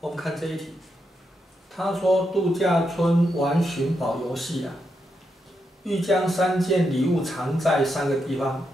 我们看这一题，他说度假村玩寻宝游戏啊，欲将三件礼物藏在三个地方，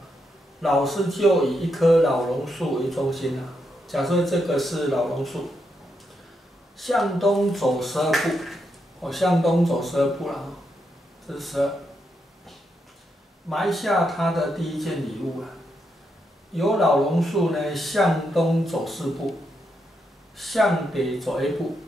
老师就以一棵老榕树为中心啊，假设这个是老榕树，向东走十二步，我向东走十二步了啊，这是十二，埋下他的第一件礼物了。由老榕树呢向东走四步，向北走一步，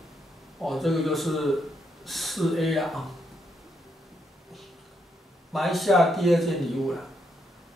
哦，这个就是四 A 了啊，埋下第二件礼物了。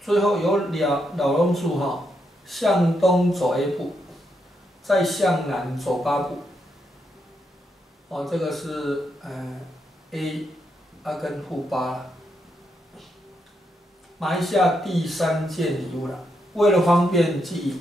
最后由两老榕树哈向东走一步，再向南走八步，哦，这个是呃 A 啊跟负八，埋下第三件礼物了。为了方便记忆，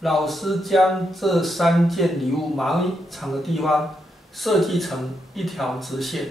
老师将这三件礼物埋藏的地方设计成一条直线。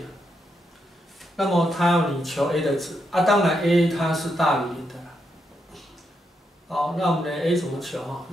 那么他要你求 A 的值啊，当然 A 它是大于零的。好，那我们的 A 怎么求啊？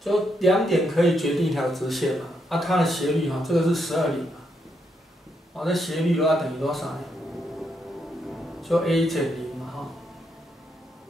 就两点可以决定一条直线嘛。啊，它的斜率哈，这个是十二厘嘛。我的斜率的话等于多少呢？就 A 减零哈。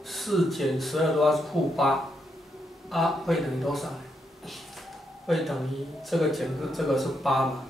四减十二的话是负八，r 会等于多少呢？会等于这个减个这个是八嘛，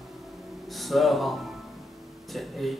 十二号减 a，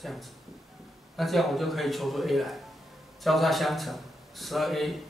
这样子，那这样我就可以求出 a 来，交叉相乘，十二 a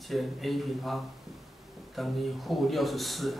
减 a 平方等于负六十四，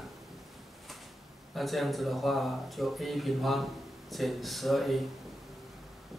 那这样子的话就 a 平方减十二 a，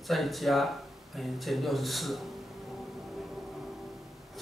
再加嗯减六十四。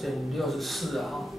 减六十四啊，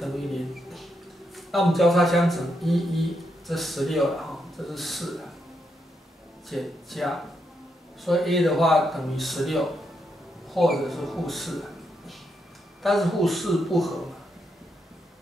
等于零。那我们交叉相乘，一一这十六了哈，这是四，减加，所以 a 的话等于十六，或者是负四，但是负四不合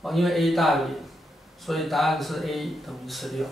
嘛，啊，因为 a 大于零，所以答案是 a 等于十六。